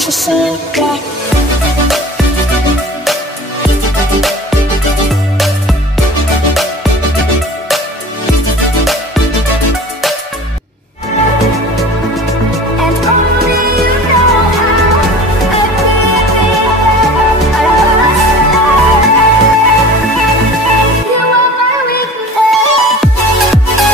what you say,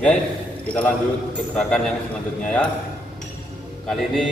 Oke, kita lanjut ke gerakan yang selanjutnya ya. Kali ini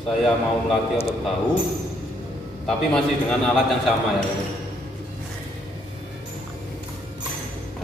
saya mau melatih otot bahu, tapi masih dengan alat yang sama ya.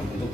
Untuk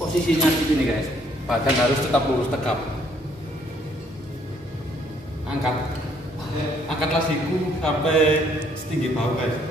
posisinya seperti ini guys, badan harus tetap lurus tegap. Angkat, angkatlah siku sampai setinggi bahu guys.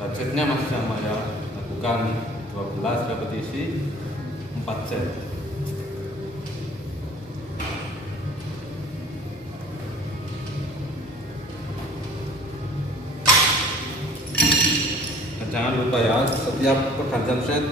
Budgetnya masih sama ya, lakukan 12 repetisi 4 set. Jangan lupa ya, setiap pergantian set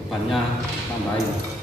bebannya tambahin.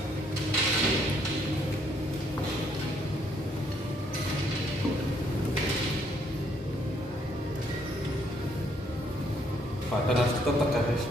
Badan harus tegak guys.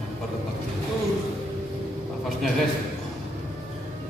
Nafas tetap nafasnya guys.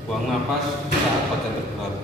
Buang nafas saat badan terberat.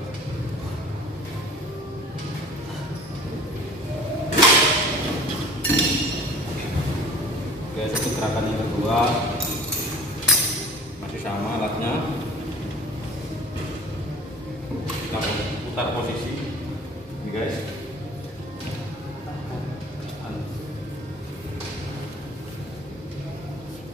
Guys, itu gerakan yang kedua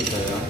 ketiga ya.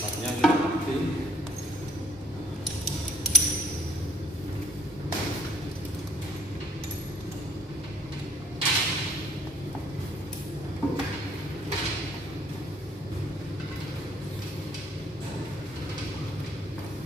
Tempatnya kita seperti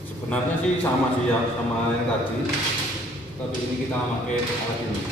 sebenarnya sih sama sih ya sama yang tadi. Tapi ini kita pakai alat ini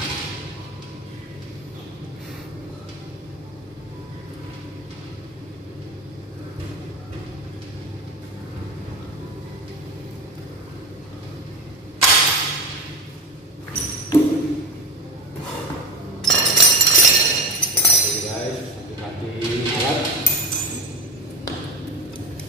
Oke guys satu kaki alat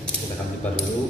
kita akan putar dulu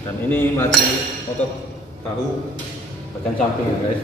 dan ini melatih otot bahu bagian samping ya guys.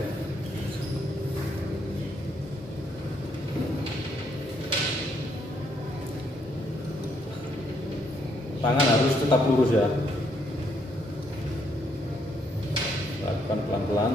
Tangan harus tetap lurus ya. Lakukan pelan-pelan.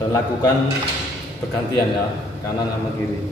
Dan lakukan bergantian ya kanan sama kiri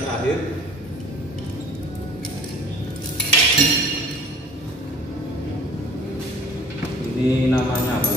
terakhir ini namanya apa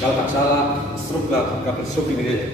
kalau nggak salah stroke lah kabel stroke ini guys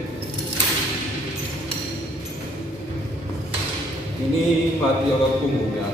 ini punggung ya.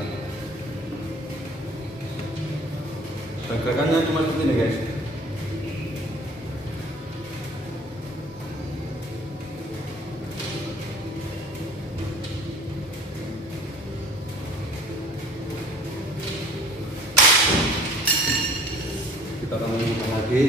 Dan gerakannya cuma seperti ini guys kita lagi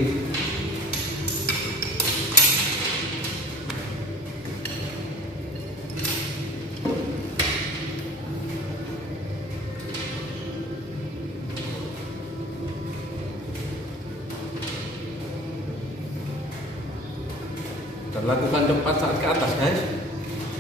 lakukan cepat saat ke atas guys.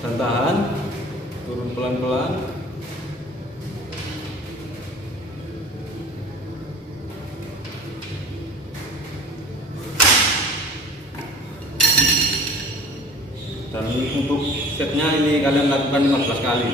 Dan tahan. Turun pelan-pelan. Kalian lakukan 15 kali.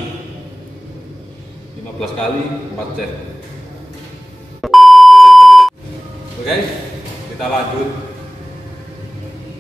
15 kali 4 set. Oke guys kita lanjut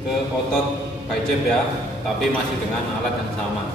ke otot bicep ya tapi masih dengan alat yang sama.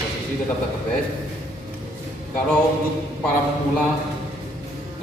Posisi tetap guys. Kalau untuk para pemula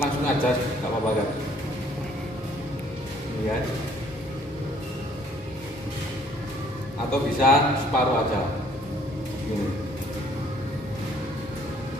langsung aja nggak apa-apa guys atau bisa separuh aja. Ini.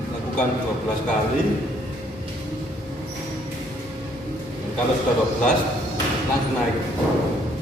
Lakukan 12 kali. Dan kalau sudah 12 langsung naik.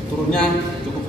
Turunnya cukup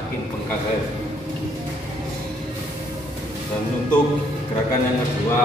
yakin bengkak guys dan untuk gerakan yang kedua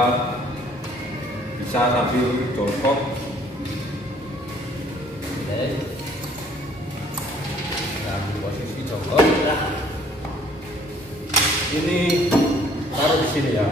bisa sambil jongkok. Dan posisi jongkok. Ini taruh di sini ya.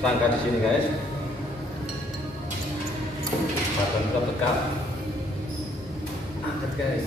Sangka di sini guys. Badan tetap tegak angkat guys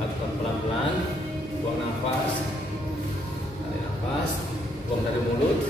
lakukan pelan-pelan buang nafas tarik nafas buang dari mulut.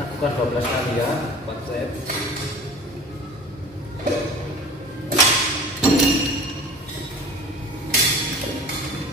Lakukan 12 kali ya 4 set.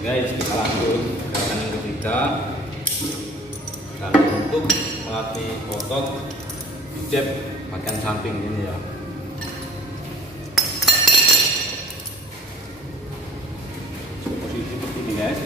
Guys kita lanjut gerakan yang ketiga. Dan untuk melatih otot bicep bagian samping ini ya posisi seperti ini guys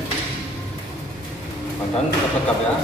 badan tetap tegap ya.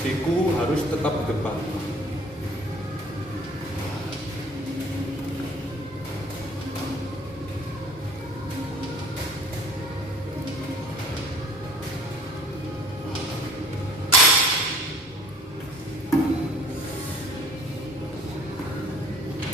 Siku harus tetap di depan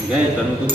Oke, dan untuk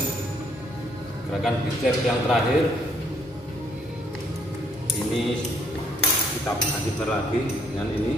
gerakan bicep yang terakhir ini kita lanjutkan lagi dengan ini.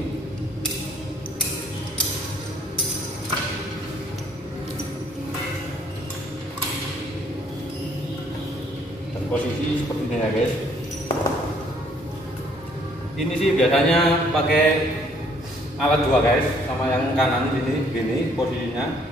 Dan posisi seperti ini ya guys. Ini sih biasanya pakai alat dua guys sama yang kanan ini gini posisinya.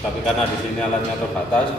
Tapi karena di sini alatnya terbatas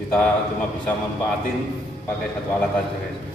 kita cuma bisa manfaatin pakai satu alat aja guys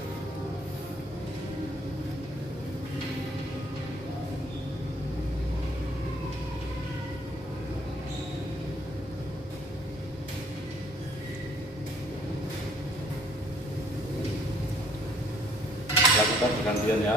lakukan bergantian ya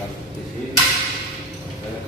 lakukan posisi Oke.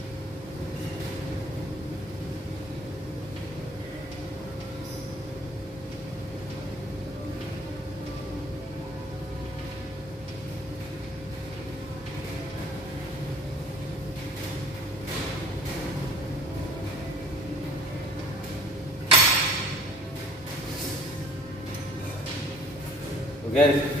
Oke,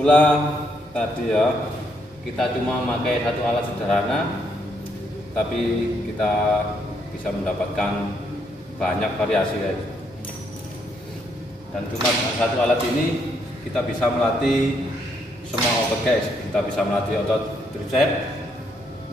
itulah tadi ya. Kita cuma memakai satu alat sederhana, tapi kita bisa mendapatkan banyak variasi guys. Dan cuma satu alat ini kita bisa melatih semua otot guys. Kita bisa melatih otot tricep,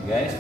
guys,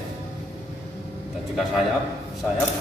dan juga sayap, sayap.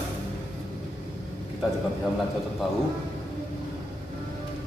Kita juga bisa melatih otot bahu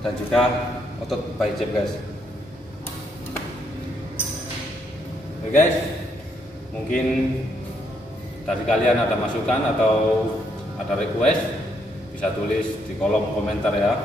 dan juga otot bicep guys. Oke guys, mungkin dari kalian ada masukan atau ada request bisa tulis di kolom komentar ya.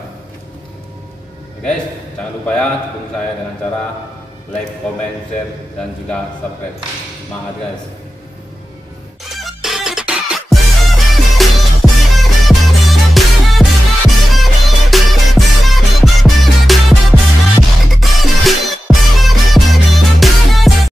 Oke guys, jangan lupa ya dukung saya dengan cara like, comment, share, dan juga subscribe. Semangat guys!